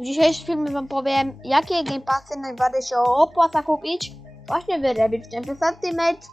W dzisiejszym filmie wam powiem, jakie Game Passy najbardziej się opłaca kupić. Właśnie w Rabbit Champions Ultimate.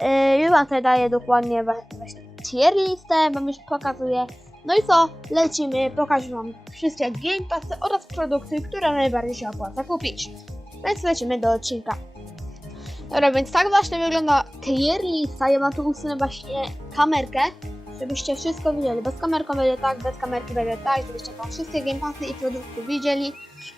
Yy, już tutaj daję dokładnie właśnie tier listę, wam już pokazuję. No i co? Lecimy, pokażę wam wszystkie Game Passy oraz produkty, które najbardziej się opłaca kupić. Więc lecimy do odcinka. Dobra, więc tak właśnie wygląda tier lista. Ja mam tu usunę właśnie kamerkę, żebyście wszystko widzieli. Bez kamerką będzie tak, bez kamerki będzie tak, żebyście tam wszystkie Game Passy i produkty widzieli.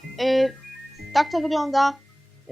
Yy, tak to wygląda.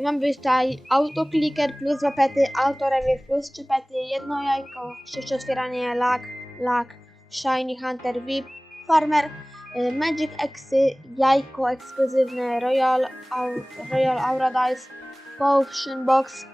Mam tutaj autoclicker plus dwa pety, autoreview plus trzy pety, jedno jajko, jeszcze otwieranie, lag, lag, shiny hunter, VIP, farmer, y, magic exy, jajko ekskluzywne, royal, au, royal aura dice, potion box,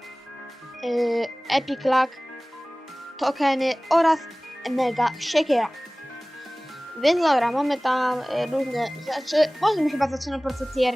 y, epic lag, tokeny oraz mega siekiera. Więc dobra, mamy tam y, różne rzeczy. Możemy chyba zaczynać prostu tier.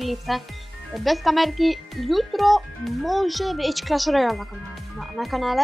Bez kamerki. Jutro może być Clash Royale na kanale. Na, na kanale.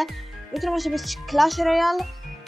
Jutro może być Clash Royale,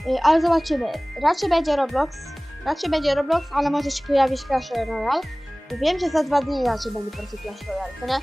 y, ale zobaczymy. Raczej będzie Roblox. Raczej będzie Roblox, ale może się pojawić Clash Royale. Wiem, że za dwa dni raczej będzie po Clash Royale, co nie?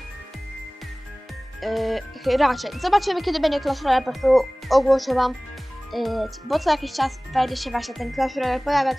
Yy, raczej. Zobaczymy, kiedy będzie Clash Royale, po prostu ogłoszę wam. Yy, bo co jakiś czas będzie się właśnie ten Clash Royale pojawiać.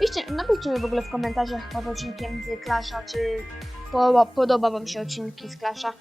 Piszcie, napiszcie mi w ogóle w komentarzach pod odcinkiem z Clasha, czy po, podoba wam się odcinki z Clasha.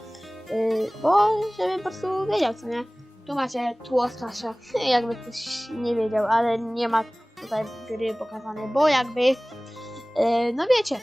Yy, bo żebym po prostu wiedział, co nie? Tu macie tło z Clasha, jakby ktoś nie wiedział, ale nie ma tutaj gry pokazanej, bo jakby, yy, no wiecie.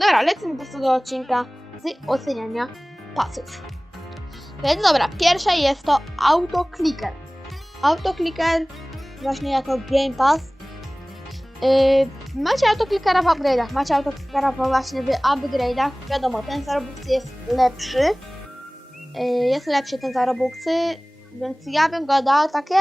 Dobra, lecimy po prostu do odcinka z oceniania pasów. Więc dobra, pierwsze jest to autoclicker. Autoclicker właśnie jako Game Pass. Yy, macie autoclickera w upgrade'ach, macie autoclickera właśnie w upgrade'ach. Wiadomo, ten za jest lepszy. Yy, jest lepszy ten za więc ja bym go dał takie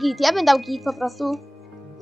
git. Ja bym dał git po prostu.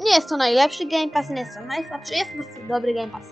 Nie jest to najlepszy Game Pass, nie jest to najsłabszy, jest po prostu dobry Game Pass.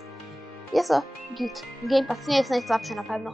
Jest to git. Game Pass nie jest najsłabszy na pewno.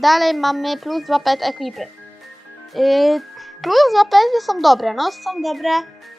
Dalej mamy plus 2 pet equipy. Yy, plus 2 pety są dobre, no są dobre.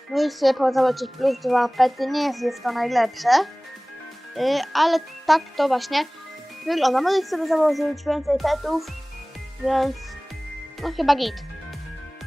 Możecie sobie zobaczyć plus 2 pety, nie jest, jest to najlepsze. Yy, ale tak to właśnie wygląda. Możecie sobie założyć więcej petów, więc no chyba git.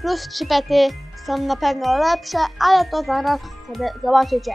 Plus 3 pety są na pewno lepsze, ale to zaraz sobie zobaczycie.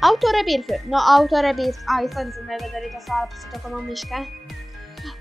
Autorebirfy. No autorebirf. A, i sorry, mojego Doritasa, ale po prostu taką mam myszkę.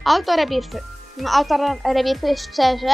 Autorebirfy. No autorebirfy szczerze.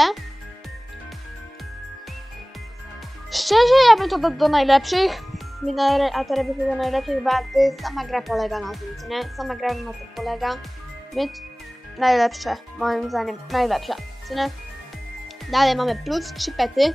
Szczerze ja bym to do, do najlepszych. Re- autorebirfy do najlepszych, bo sama gra polega na tym, nie? Sama gra na tym polega. Więc najlepsze, moim zdaniem, najlepsze, co nie? Dalej mamy plus 3 pety.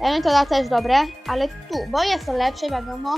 Ja bym to da też dobre, ale tu, bo jest to lepsze, wiadomo.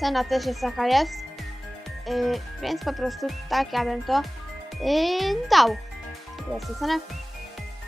Cena też jest jaka jest. Yy, więc po prostu tak ja bym to yy, dał. Jest cenę.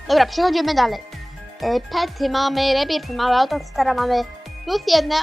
Dobra, przechodzimy dalej. Pety mamy, rebirfy mamy, autoskara mamy plus jedne,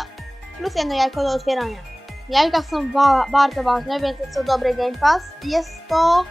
plus jedno jajko do otwierania. Jajka są ba bardzo ważne, więc jest to dobry Game Pass. Jest to...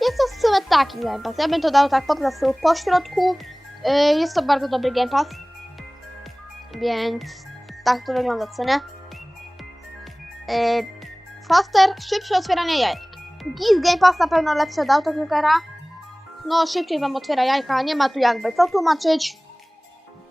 Jest to w sumie taki Game Pass. Ja bym to dał tak po prostu po środku. Yy, jest to bardzo dobry Game Pass. Więc tak to wygląda, nie? Yy, faster, szybsze otwieranie jajek. Giz Game Pass na pewno lepszy od autoklikera. No, szybciej wam otwiera jajka, nie ma tu jakby co tłumaczyć.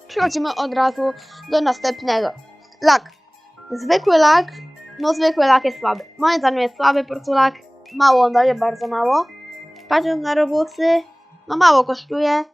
Przechodzimy od razu do następnego. Lag. Zwykły lag, no zwykły lag jest słaby. Moim zdaniem jest słaby, po prostu lag mało on daje, bardzo mało. Patrząc na Robuxy, no mało kosztuje,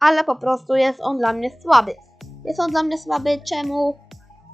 ale po prostu jest on dla mnie słaby. Jest on dla mnie słaby, czemu?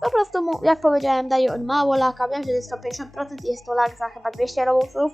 Po prostu, mu, jak powiedziałem, daje on mało laka. Wiem, że jest to 50% i jest to lak za chyba 200 robuxów,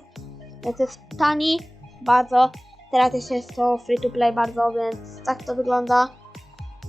więc jest tani bardzo. Teraz też jest to free to play bardzo, więc tak to wygląda.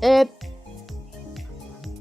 Yy,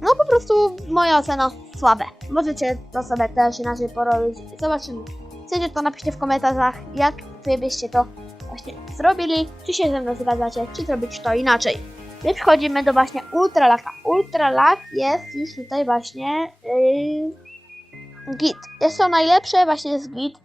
no po prostu moja ocena słabe. Możecie to sobie też inaczej porobić. Zobaczymy. Chcecie to napiszcie w komentarzach, jak wy byście to właśnie zrobili, czy się ze mną zgadzacie, czy zrobić to inaczej. My przechodzimy do właśnie Ultralaka. Ultralak jest już tutaj właśnie yy, git. Jest to najlepsze, właśnie jest git.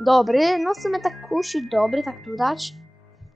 Dobry, no w sumie tak kusi dobry, tak tu dać.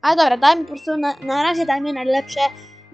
Ale dobra, dajmy po prostu, na, na razie dajmy najlepsze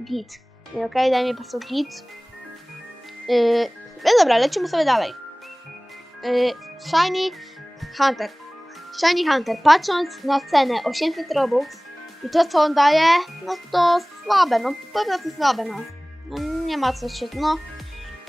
git. Okej, okay, dajmy po prostu git. Yy, no dobra, lecimy sobie dalej. y, Shiny Hunter. Shiny Hunter, patrząc na cenę 800 Robux i to co on daje, no to słabe, no po prostu słabe, no. No nie ma co się, no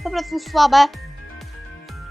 po prostu słabe.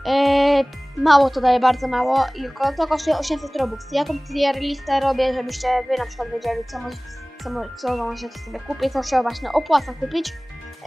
Yy, mało to daje, bardzo mało i to kosztuje 800 Robux. Ja tą tier listę robię, żebyście wy na przykład wiedzieli, co, może, co, co możecie sobie kupić, co się właśnie opłaca kupić.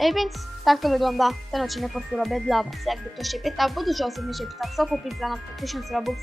Yy, więc tak to wygląda. Ten odcinek po prostu robię dla was. Jakby ktoś się pytał, bo dużo osób mnie się pyta, co kupić za na przykład 1000 Robux,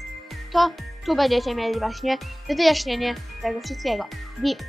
to tu będziecie mieli właśnie wyjaśnienie tego wszystkiego. VIP.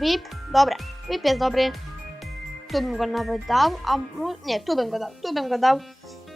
VIP, dobra. VIP jest dobry. Tu bym go nawet dał, a nie, tu bym go dał, tu bym go dał.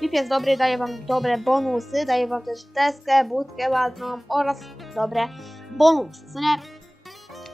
VIP jest dobry, daje wam dobre bonusy, daje wam też deskę, budkę ładną oraz dobre bonusy, co nie?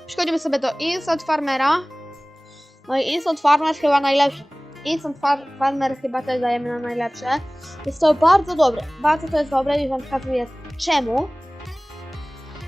Przechodzimy sobie do Instant Farmera. No i Instant Farmer chyba najlepszy. Instant Far- Farmer chyba też dajemy na najlepsze. Jest to bardzo dobre, bardzo to jest dobre i wam pokazuję czemu.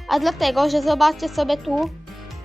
A dlatego, że zobaczcie sobie tu,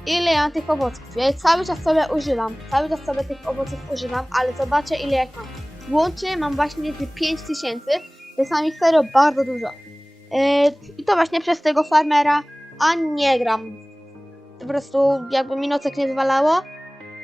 ile ja mam tych owoców. Ja cały czas sobie używam, cały czas sobie tych owoców używam, ale zobaczcie ile jak mam. Łącznie mam właśnie tych 5000, to jest mam ich serio bardzo dużo. Yy, I to właśnie przez tego farmera, a nie gram. Po prostu jakby mi nocek nie wywalało,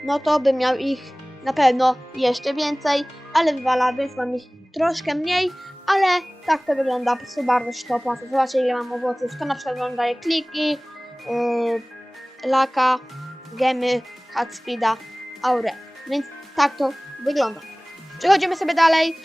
no to bym miał ich na pewno jeszcze więcej, ale wywala, więc mam ich troszkę mniej, ale tak to wygląda, po prostu bardzo się to opłaca. Zobaczcie ile mam owoców, to na przykład wam daje kliki, yy, laka, gemy, hatspeeda, aure. Więc tak to wygląda. Przechodzimy sobie dalej,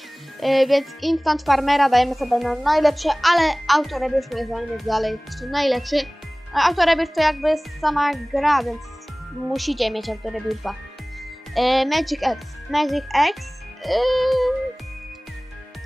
yy, więc Instant Farmera dajemy sobie na najlepsze, ale Autorebus moim zdaniem jest dalej jeszcze najlepszy. A Autorebus to jakby sama gra, więc musicie mieć Autorebusa. Yy, Magic X. Magic X. Yy,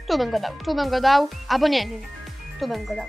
tu bym go dał, tu bym go dał, albo nie, nie, nie. Tu bym go dał.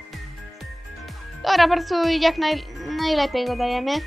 Dobra, po prostu jak naj, najlepiej go dajemy. Yy,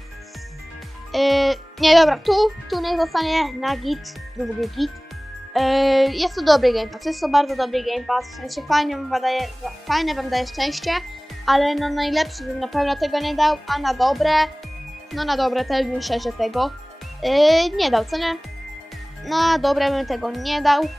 nie, dobra, tu, tu niech zostanie na git, drugi git. Yy, jest to dobry Game Pass, jest to bardzo dobry Game Pass, w sensie fajnie wam daje, fajne wam daje szczęście, ale na najlepszy bym na pewno tego nie dał, a na dobre, no na dobre też bym szczerze tego yy, nie dał, co nie? Na dobre bym tego nie dał, yy,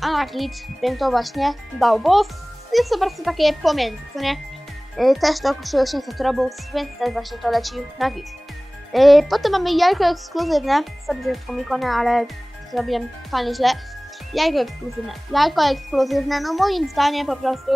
a na git bym to właśnie dał, bo jest to prostu takie pomiędzy, co nie? Yy, też to kosztuje 800 robux, więc też właśnie to leci na git. Yy, potem mamy jajko ekskluzywne, sobie komikony, ale zrobiłem fajnie źle. Jajko ekskluzywne. Jajko ekskluzywne, no moim zdaniem po prostu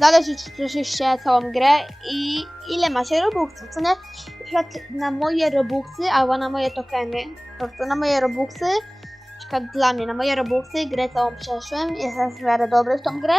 zależy czy przeszliście całą grę i ile macie robuxów, co? Na przykład na moje robuxy albo na moje tokeny, po prostu na moje robuxy, na przykład dla mnie, na moje robuxy, grę całą przeszłem, jestem w miarę dobry w tą grę,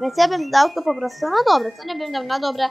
więc ja bym dał to po prostu na dobre, co nie bym dał na dobre,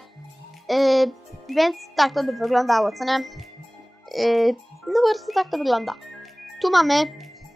yy, więc tak to by wyglądało, co nie? Yy, no po prostu tak to wygląda. Tu mamy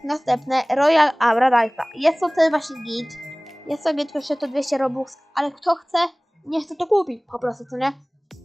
następne Royal Abra Dice'a. Jest to też właśnie git. Jest to git, kosztuje to 200 robux, ale kto chce, nie chce to kupi. Po prostu, co nie?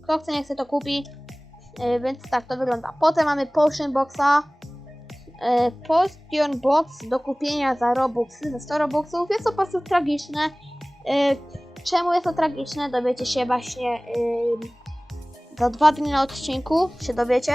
Kto chce, nie chce to kupi. Yy, więc tak to wygląda. Potem mamy Potion Boxa. Yy, Potion Box do kupienia za robuxy, za 100 robuxów. Jest to po prostu tragiczne. Yy, czemu jest to tragiczne? Dowiecie się właśnie yy, za dwa dni na odcinku. Się dowiecie.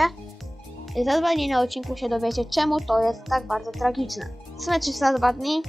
I za dwa dni na odcinku się dowiecie, czemu to jest tak bardzo tragiczne. Czy za dwa dni?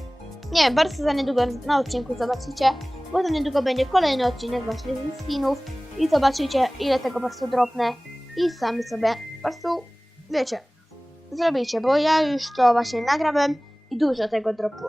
Nie bardzo za niedługo na odcinku zobaczycie, bo to niedługo będzie kolejny odcinek właśnie z skinów i zobaczycie ile tego po prostu dropnę i sami sobie po prostu, wiecie, zrobicie, bo ja już to właśnie nagrałem i dużo tego dropu,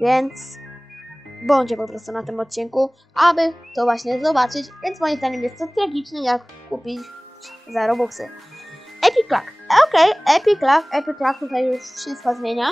więc bądźcie po prostu na tym odcinku, aby to właśnie zobaczyć, więc moim zdaniem jest to tragiczne jak kupić za robuxy. Epic Clack. Okej, Epic Clack, Epic Clack tutaj już wszystko zmienia.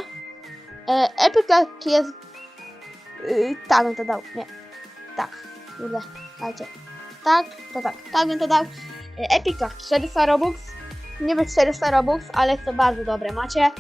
E, Epic Clack jest... Yy, tak bym to dał, nie. Tak, kurde, dajcie. Tak, to tak, tak bym to dał. E, Epic Clack, 400 Robux. Wiem 400 Robux, ale jest to bardzo dobre. Macie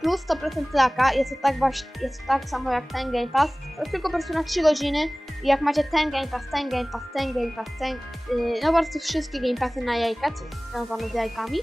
plus 100% laka, jest to tak właśnie, jest to tak samo jak ten Game Pass, tylko po prostu na 3 godziny. Jak macie ten Game Pass, ten Game Pass, ten Game Pass, ten... Yy, no po prostu wszystkie Game Passy na jajka, co związane z jajkami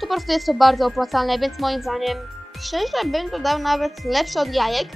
to po prostu jest to bardzo opłacalne, więc moim zdaniem szczerze bym to dał nawet lepsze od jajek,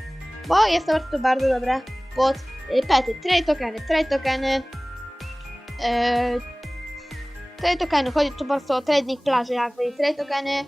bo jest to prostu bardzo dobre pod y, pety. Trade tokeny, trade tokeny, yy, trade tokeny, chodzi tu po prostu o trading plaży jakby trade tokeny,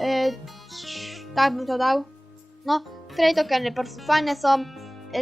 yy, tak bym to dał, no trade tokeny po prostu fajne są,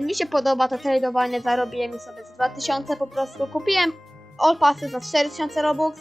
Mi się podoba to tradowanie, zarobiłem sobie z 2000 po prostu. Kupiłem all passy za 4000 robux.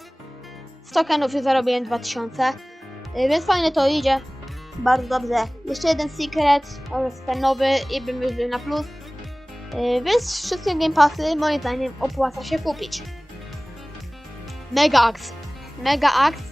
Z tokenów już zarobiłem 2000. Y, Więc fajnie to idzie. Bardzo dobrze. Jeszcze jeden secret, oraz ten nowy i bym już był na plus. Y, Więc wszystkie game passy moim zdaniem opłaca się kupić. Mega Axe. Mega Axe.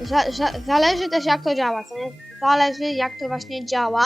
Za, za, zależy też jak to działa, co nie? Zależy jak to właśnie działa.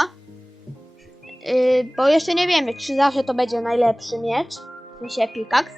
Yy, bo jeszcze nie wiemy, czy zawsze to będzie najlepszy miecz, w sensie pickaxe,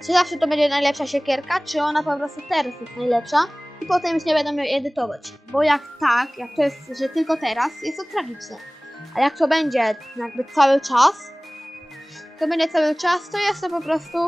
czy zawsze to będzie najlepsza siekierka, czy ona po prostu teraz jest najlepsza i potem już nie będą ją edytować. Bo jak tak, jak to jest, że tylko teraz, jest to tragiczne. A jak to będzie jakby cały czas, to będzie cały czas, to jest to po prostu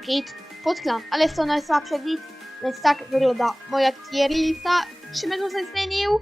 git pod klan, ale jest to najsłabszy git, więc tak wygląda moja tier lista. Czy to coś zmienił?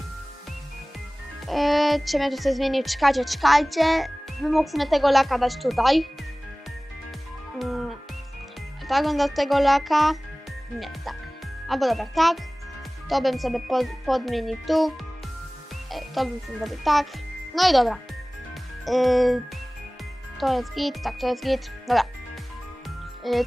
Eee, czy mnie to coś zmienił? Czekajcie, czekajcie. Mógł sobie tego laka dać tutaj. Mm, tak do tego laka. Nie, tak. Albo dobra, tak. To bym sobie pod, podmienił tu. E, to bym sobie zrobił tak. No i dobra. Eee, to jest git, tak, to jest git. Dobra.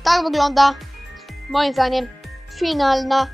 Tak wygląda moim zdaniem finalna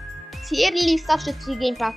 tier lista wszystkich game.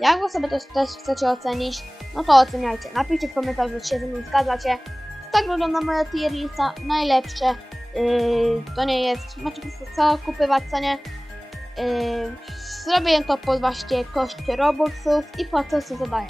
Jak wy sobie też, też chcecie ocenić, no to oceniajcie. Napiszcie w komentarzu, czy się ze mną zgadzacie. Tak wygląda moja tier lista, najlepsze. Yy, to nie jest, macie po prostu co kupywać, co nie. Yy, zrobię to pod właśnie koszt Robuxów i co zadaję.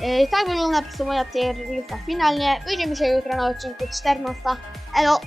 Yy, tak wygląda po prostu moja tier lista finalnie. Widzimy się jutro na odcinku 14. Elo!